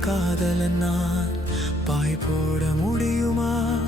காதலன் நான் பாய் போட முடியுமா?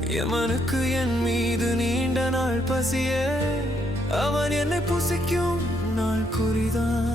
எமனுக்கு என் மீது நீண்ட நாள் பசியே. அவன் என்னை புசிக்கும் நாள் குறிதான்.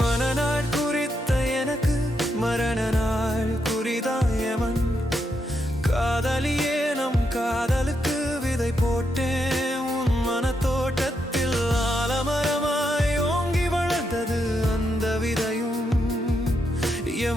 மனநாள் குறித்த எனக்கு மரண நாள் குறிதான் எவன் காதலி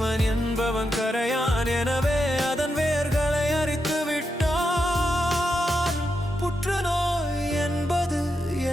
தேவன் என்பவன் கரையான் எனவே அதன் வேர்களை அரித்து விட்டான். புற்றுநோய் என்பது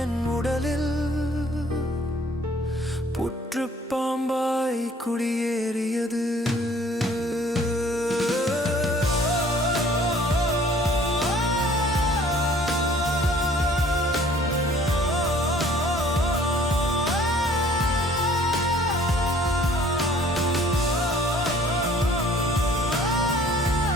என் உடலில். புற்று பாம்பாய் குடியேறி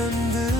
söndü